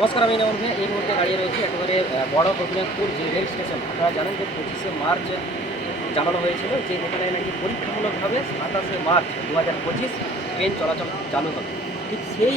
নমস্কার, আমি ভাই এই মুহূর্তে দাঁড়িয়ে রয়েছে একেবারে বড় গোপীনাথপুর যে রেল স্টেশন। আপনারা জানেন যে পঁচিশে মার্চ জানানো হয়েছিল যে এখানে নাকি পরীক্ষামূলকভাবে সাতাশে মার্চ দু হাজার পঁচিশ ট্রেন চলাচল চালু হবে। ঠিক সেই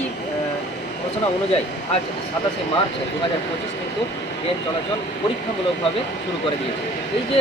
ঘোষণা অনুযায়ী আজ সাতাশে মার্চ দু হাজার পঁচিশ কিন্তু ট্রেন চলাচল পরীক্ষামূলকভাবে শুরু করে দিয়েছে। এই যে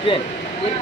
ট্রেন এর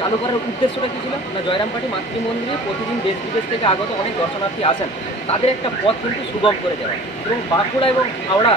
চালু করার উদ্দেশ্যটা কী ছিল? না, জয়রামপাটি মাতৃমন্দিরে প্রতিদিন দেশ বিদেশ থেকে আগত অনেক দর্শনার্থী আসেন। তাদের একটা পথ কিন্তু সুগম করে দেওয়া। এবং বাঁকুড়া এবং হাওড়া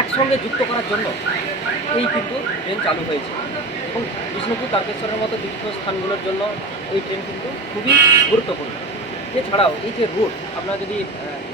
একসঙ্গে যুক্ত করার জন্য এই কিন্তু ট্রেন চালু হয়েছে। এবং বিষ্ণুপুর তারকেশ্বরের মতো তীর্থস্থানগুলোর জন্য এই ট্রেন কিন্তু খুবই গুরুত্বপূর্ণ। এছাড়াও এই যে রুট আপনারা যদি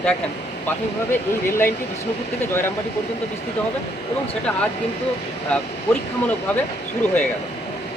দেখেন, প্রাথমিকভাবে এই রেল লাইনটি বিষ্ণুপুর থেকে জয়রামবাটি পর্যন্ত বিস্তৃত হবে এবং সেটা আজ কিন্তু পরীক্ষামূলকভাবে শুরু হয়ে গেল।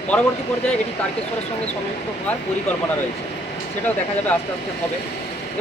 পরবর্তী পর্যায়ে এটি তারকেশ্বরের সঙ্গে সংযুক্ত হওয়ার পরিকল্পনা রয়েছে। সেটাও দেখা যাবে আস্তে আস্তে হবে।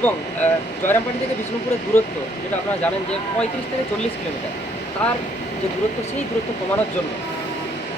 এবং জয়রামপাটি থেকে বিষ্ণুপুরের দূরত্ব, যেটা আপনারা জানেন যে পঁয়ত্রিশ থেকে চল্লিশ কিলোমিটার, তার যে দূরত্ব, সেই দূরত্ব কমানোর জন্য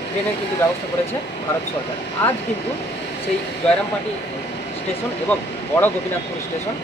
ট্রেনের কিন্তু ব্যবস্থা করেছে ভারত সরকার। আজ কিন্তু সেই জয়রামপাটি স্টেশন এবং বড় গোপীনাথপুর স্টেশন,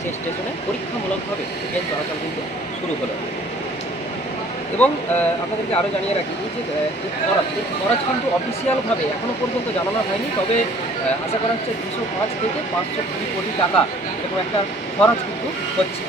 সেই স্টেশনে পরীক্ষামূলকভাবে ট্রেন চলাচল কিন্তু শুরু হলো। এবং আপনাদেরকে আরও জানিয়ে রাখি, এই যে খরচ এই খরচ কিন্তু অফিসিয়ালভাবে এখনও পর্যন্ত জানানো হয়নি, তবে আশা করা হচ্ছে দুশো পাঁচ থেকে পাঁচশো কুড়ি কোটি টাকা এরকম একটা খরচ কিন্তু হচ্ছে।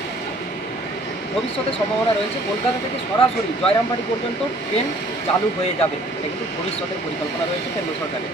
ভবিষ্যতে সম্ভাবনা রয়েছে, কলকাতা থেকে সরাসরি জয়রামবাড়ি পর্যন্ত ট্রেন চালু হয়ে যাবে। এটা কিন্তু ভবিষ্যতের পরিকল্পনা রয়েছে কেন্দ্র সরকারের।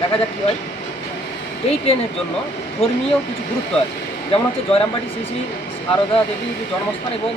দেখা যাক কী হয়। এই ট্রেনের জন্য ধর্মীয় কিছু গুরুত্ব আছে। যেমন হচ্ছে জয়রামবাড়ি শ্রী শ্রী সারদা দেবীর জন্মস্থান এবং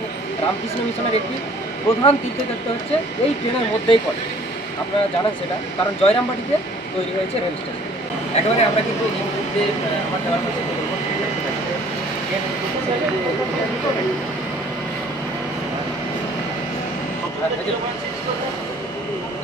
রামকৃষ্ণ মিশনের একটি প্রধান তীর্থক্ষেত্র হচ্ছে এই ট্রেনের মধ্যেই পড়ে। আপনারা জানেন সেটা, কারণ জয়রামবাড়িতে তৈরি হয়েছে রেল স্টেশন। একেবারে আমরা কিন্তু এই মুহূর্তে আমার যাওয়ার কাছে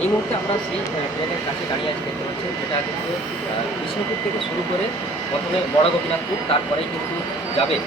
এই মুহূর্তে আমরা সেই ট্রেনের কাছে দাঁড়িয়ে আছি দেখতে পাচ্ছি যেটা কিন্তু বিষ্ণুপুর থেকে শুরু করে প্রথমে বড় গোপীনাথপুর তারপরেই কিন্তু যাবে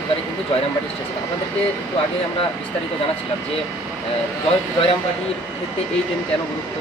একবারে কিন্তু জয়রামবাটি স্টেশন আপনাদেরকে একটু আগে আমরা বিস্তারিত জানাচ্ছিলাম যে জয় ক্ষেত্রে এই ট্রেন কেন গুরুত্ব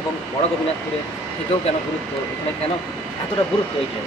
এবং বড় গোপীনাথপুরের থেকেও কেন গুরুত্ব? এখানে কেন এতটা গুরুত্ব এই ট্রেন?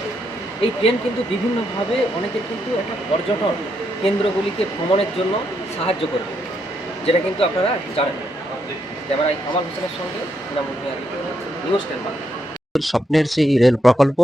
এই ট্রেন কিন্তু বিভিন্নভাবে অনেকের কিন্তু একটা পর্যটন কেন্দ্রগুলিকে ভ্রমণের জন্য সাহায্য করবে, যেটা কিন্তু আপনারা জানেন। ক্যামেরায় কামাল হোসেনের সঙ্গে নিউজ টেন বাংলা। স্বপ্নের সেই রেল প্রকল্প,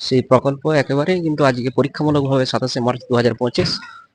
সেই প্রকল্প একেবারেই কিন্তু আজকে পরীক্ষামূলকভাবে সাতাশে মার্চ দু হাজার পঁচিশ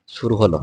শুরু হলো।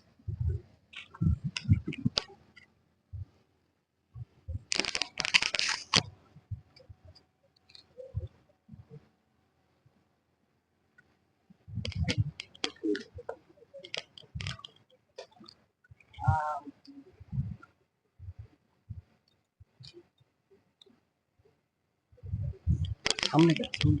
সামনে যাও, সামনে।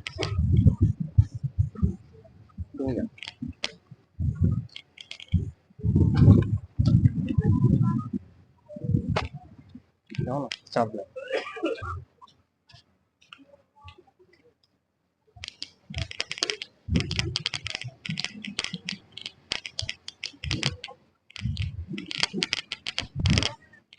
তুমি যাও। যাও না, চাপ দাও।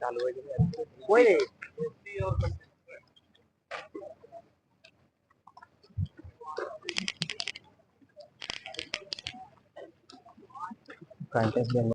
চালু হয়ে যাবে ওই রে কারেন্ট